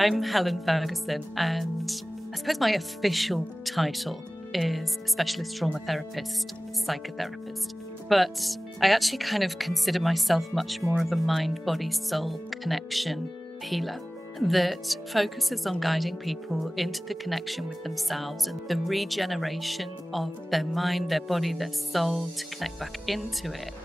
I'm Helen Ferguson, and I suppose my official title is specialist trauma therapist, psychotherapist. But I actually kind of consider myself much more of a mind body soul connection healer that focuses on guiding people into the connection with themselves and the regeneration of their mind, their body, their soul to connect back into it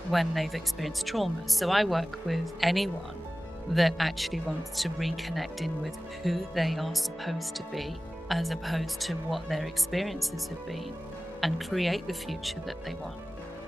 when they've experienced trauma. So I work with anyone that actually wants to reconnect in with who they are supposed to be as opposed to what their experiences have been and create the future that they want.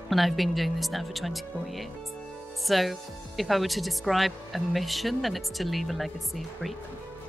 And I've been doing this now for 24 years. So, if I were to describe a mission, then it's to leave a legacy of freedom.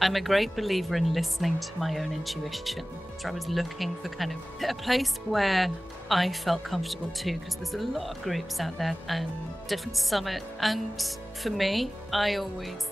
I'm a great believer in listening to my own intuition. So, I was looking for kind of a place where I felt comfortable too, because there's a lot of groups out there and different summit. And for me, I always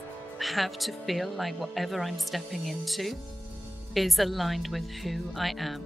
have to feel like whatever I'm stepping into is aligned with who I am.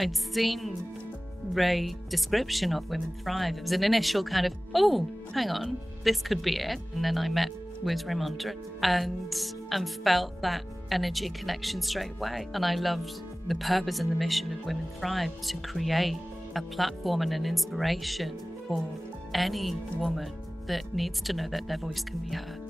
I'd seen Ray description of Women Thrive. It was an initial kind of, oh, hang on, this could be it. And then I met with Raimonda and and felt that energy connection straight away. And I loved the purpose and the mission of Women Thrive to create a platform and an inspiration for any woman that needs to know that their voice can be heard.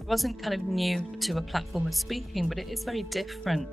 It wasn't kind of new to a platform of speaking, but it is very different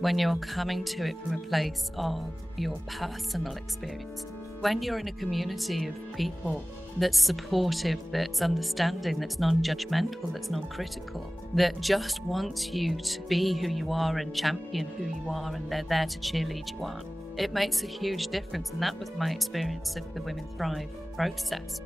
when you're coming to it from a place of your personal experience. When you're in a community of people that's supportive, that's understanding, that's non judgmental, that's non critical, that just wants you to be who you are and champion who you are, and they're there to cheerlead you on, it makes a huge difference. And that was my experience of the Women Thrive process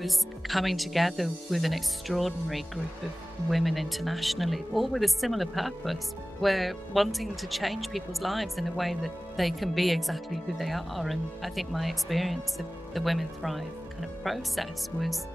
was coming together with an extraordinary group of women internationally, all with a similar purpose. We're wanting to change people's lives in a way that they can be exactly who they are. And I think my experience of the Women Thrive kind of process was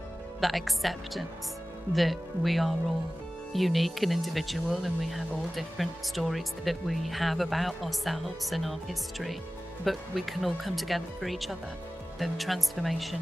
that acceptance that we are all unique and individual and we have all different stories that we have about ourselves and our history, but we can all come together for each other. The transformation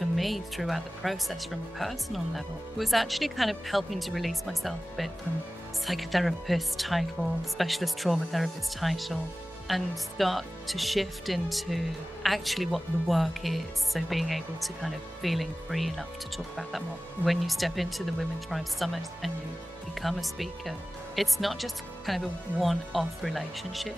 for me throughout the process from a personal level was actually kind of helping to release myself a bit from psychotherapist title, specialist trauma therapist title, and start to shift into actually what the work is. So being able to kind of feeling free enough to talk about that more. When you step into the Women Thrive Summit and you become a speaker, it's not just kind of a one off relationship,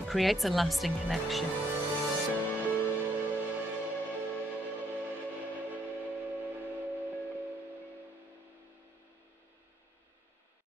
it creates a lasting connection.